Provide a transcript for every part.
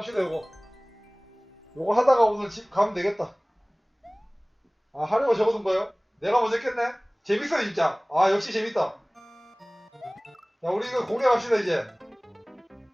합시다 요거. 요거 하다가 오늘 집 가면 되겠다. 아 하려고 적어둔 거요? 내가 먼저 했겠네? 재밌어 진짜. 아 역시 재밌다. 야 우리 이거 공략합시다 이제.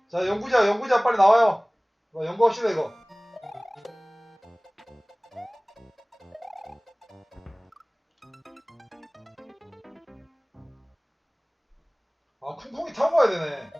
자 연구자 연구자 빨리 나와요. 어, 연구합시다 이거. 아 쿵쿵이 타고 가야 되네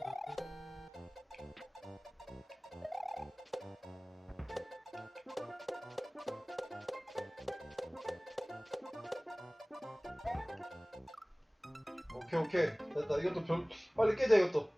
오케이 오케이. 됐다. 이것도 별 빨리 깨자 이것도.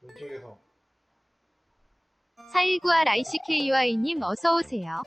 왼쪽에서. 419R ICKY님 어서오세요.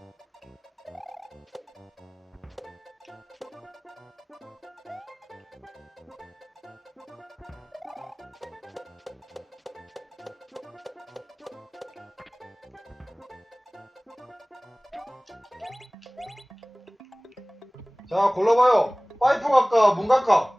자 골라봐요. 파이프 갈까 문 갈까?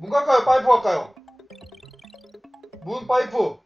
문 갈까요? 파이프 갈까요? 문 파이프.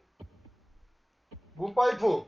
문 파이프.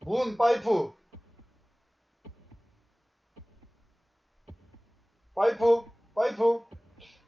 문 파이프. 파이프 파이프.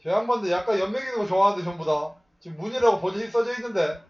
제 양반들 약간 연맥 있는 거 좋아하는데 전부 다. 지금 문이라고 버젓이 써져 있는데.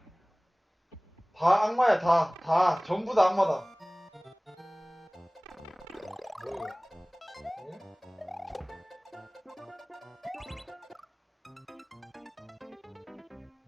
다 악마야 다. 다. 전부 다 악마다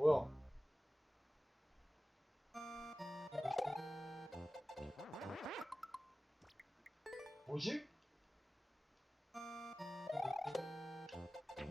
뭐야 뭐지?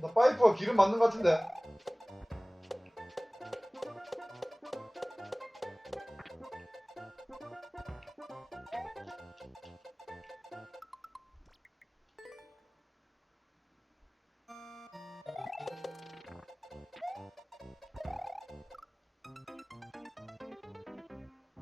나 파이프가 기름 맞는 것 같은데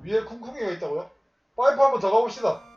위에 쿵쿵이가 있다고요? 파이프 한번 더 가봅시다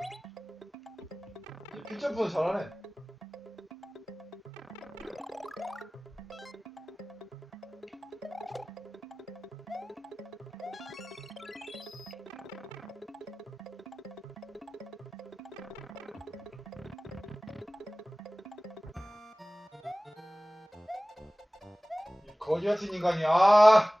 거지 같은 인간이 아,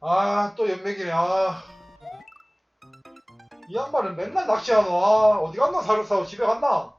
아, 또 연맥이네, 아. 이 양반은 맨날 낚시하노, 아. 어디 갔나, 사육사고 집에 갔나?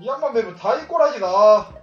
이 양반 맵은 다 이꼬라지다.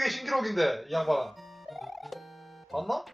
세계 신기록인데, 이 양반아. 맞나?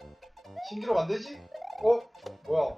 신기록 안 되지? 어? 뭐야?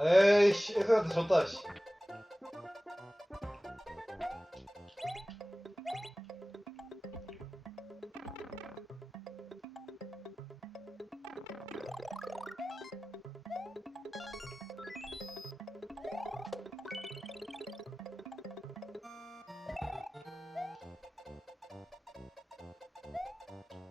에이씨, 에스한테 졌다, 씨.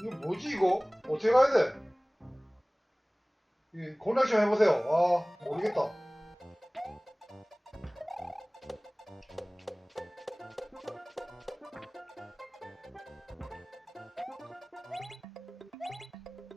이거 뭐지, 이거? 어떻게 가야 돼? 이 공략 좀 해보세요. 아, 모르겠다.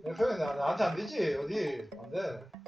내 편에 나, 나한테 안 되지, 어디. 안 돼.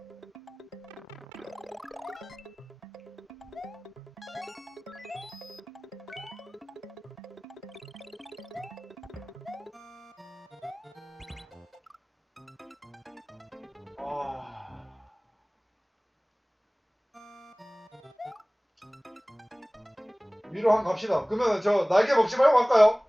위로 한 갑시다. 그러면 저 날개 먹지 말고 갈까요?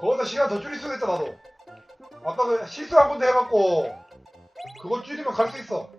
거기다 시간 더 줄일 수도 있다 나도. 아까 그 실수 한 군데 해갖고 그거 줄이면 갈 수 있어.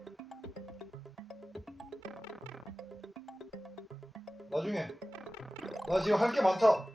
나중에 나 지금 할 게 많다.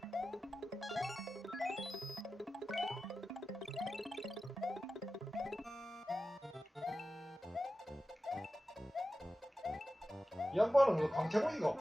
뭐 강태공이가?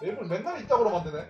맵을 맨날 이따구로 만드네.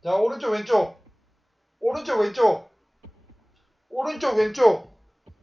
자 오른쪽 왼쪽. 오른쪽 왼쪽. 오른쪽 왼쪽.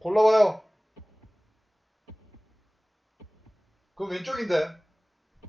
골라봐요. 그 왼쪽인데.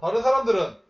다른 사람들은.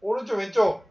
오른쪽 왼쪽.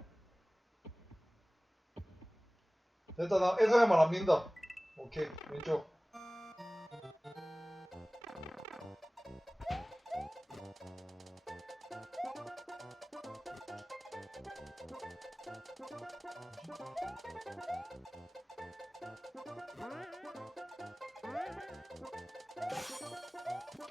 됐다 나 애서야만 안 믿는다. 오케이 왼쪽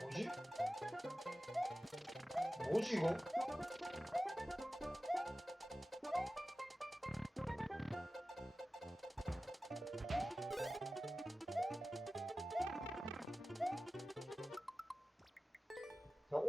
뭐지? 뭐지 이거?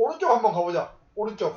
오른쪽 한번 가보자. 오른쪽.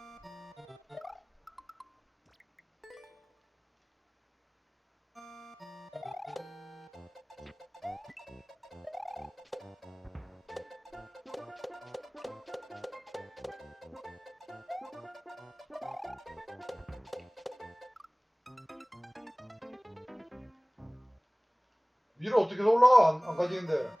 위로 어떻게 올라가? 안, 안 가지는데.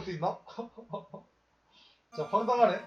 이렇게 죽을 수 있나? 자, 황당하네.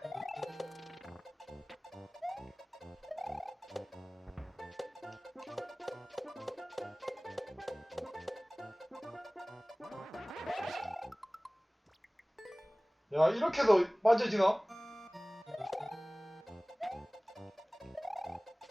야, 이렇게도 빠져지나?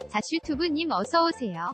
자슈투브님 어서오세요.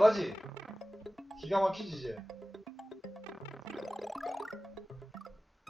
잘하지? 기가 막히지 이제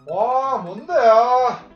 와 뭔데 야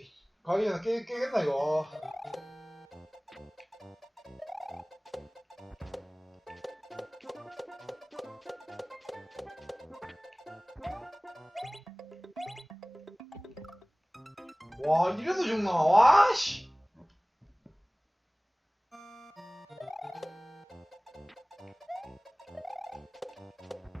you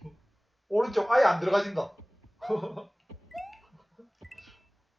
오른쪽 아예 안 들어가진다.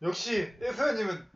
역시 에스현님은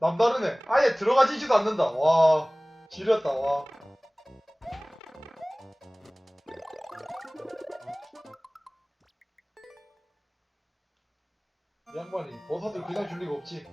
남다르네. 아예 들어가지지도 않는다. 와 지렸다 와. 이 양반이 버섯을 그냥 줄 리가 없지.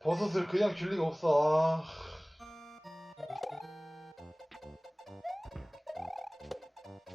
버섯을 그냥 줄 리가 없어. 아.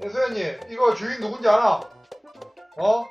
소연님 이거 주인 누군지 알아? 어?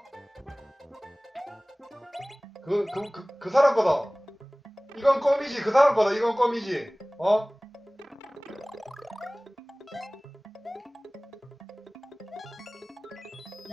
그, 그, 그, 그 사람 거다 이건 껌이지 그 사람 거다 이건 껌이지 어?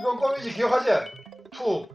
이건 껌이지 기억하지? 투.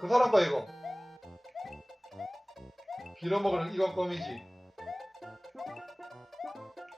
그 사람 거 이거. 빌어먹을 이건 껌이지.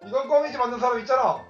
이건 껌이지 만든 사람 있잖아.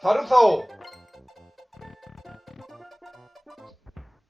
사릅사오.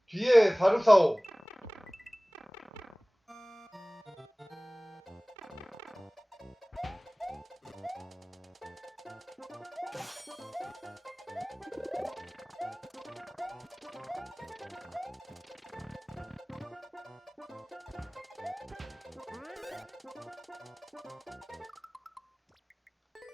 뒤에 사릅사오.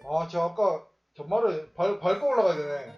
아, 저 아까 전말을 밟, 밟고 올라가야 되네.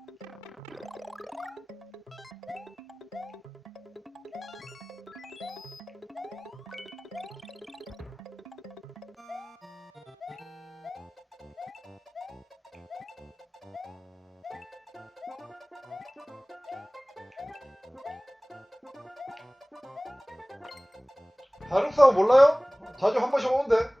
다육사오 몰라요? 자주 한 번씩 오는데.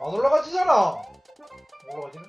안 올라가지잖아. 올라가지네.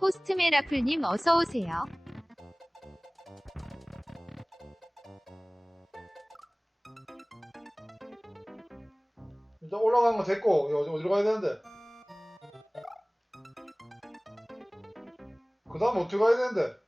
호스트메라플님 어서 오세요. 일단 올라간 거 됐고 이거 어디- 어디로 가야 되는데? 그 다음 어떻게 가야 되는데?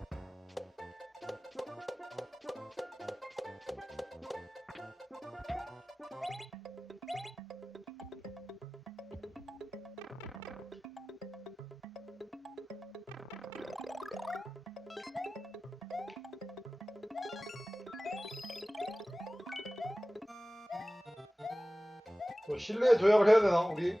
뭐 실내 조약을 해야 되나 우리?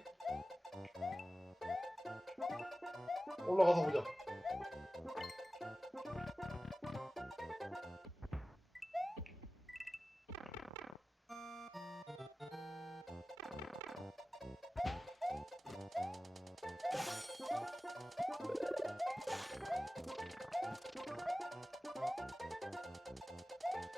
올라가서 보자.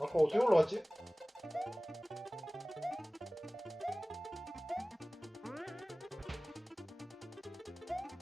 아까 어떻게 올라갔지?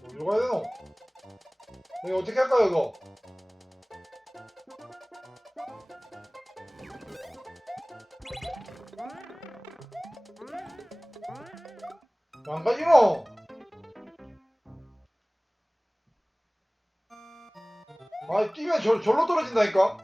어디로 가야 되노? 이거 어떻게 할까요 이거? 안 가지노? 아 뛰면 저, 절로 떨어진다니까?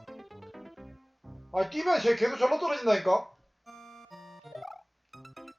아 뛰면 쟤 계속 절로 떨어진다니까?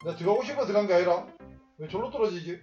내가 들어가고 싶어 들어간 게 아니라 왜 절로 떨어지지?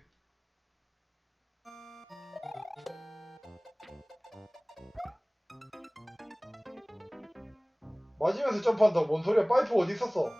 맞으면서 점프한다고 뭔 소리야 파이프 어디 있었어?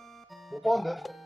못 봤는데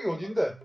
여기 어딘데?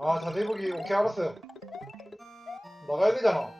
아 자세히 보기 오케이 알았어요. 나가야 되잖아.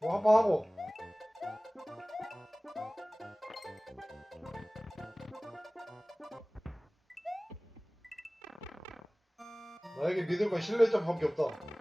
뭐 한판 하고. 나에게 믿을 건 신뢰점 밖에 없다.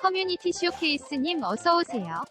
커뮤니티 쇼케이스님 어서오세요.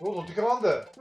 이거 어떻게 하는데?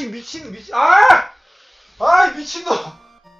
가시 미친 미친 아! 아이 미친놈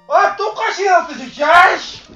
아 똑같이 해놨어 진짜 야이씨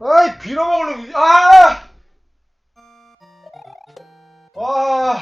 아이 빌어먹을 놈 아! 와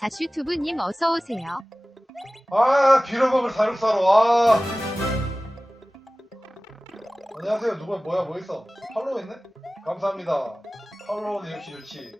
자슈투브님 어서오세요. 아, 빌어먹을 사육사로, 아. 안녕하세요. 누가, 뭐야, 뭐 있어? 팔로우 했네? 감사합니다. 팔로우는 역시 좋지.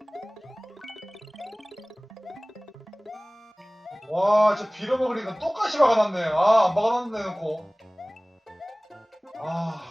와, 진짜 빌어먹으니까 똑같이 박아놨네. 아, 안 박아놨네, 놓고. 아.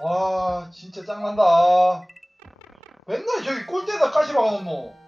와, 진짜 짱난다. 맨날 저기 꼴대에다 까시 박아놓노.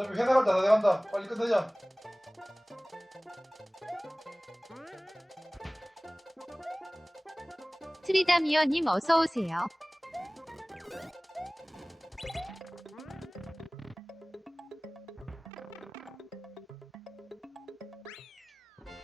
어차피 회사 갈때 나 간다. 빨리 끝내자. 트리다미어님 어서오세요.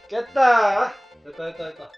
깼다. 됐다, 됐다, 됐다.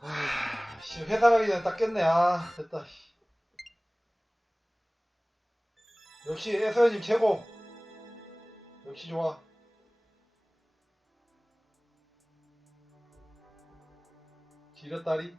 아, 씨, 회사 가기 전에 딱 깼네. 아, 됐다. 씨. 역시 에서연님 최고. 역시 좋아. 지렸다리.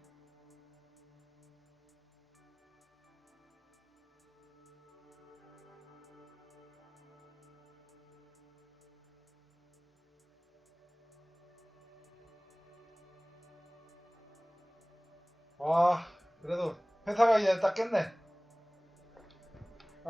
와, 그래도 회사 가기 전에 딱 깼네.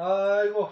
아이고,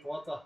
좋았다.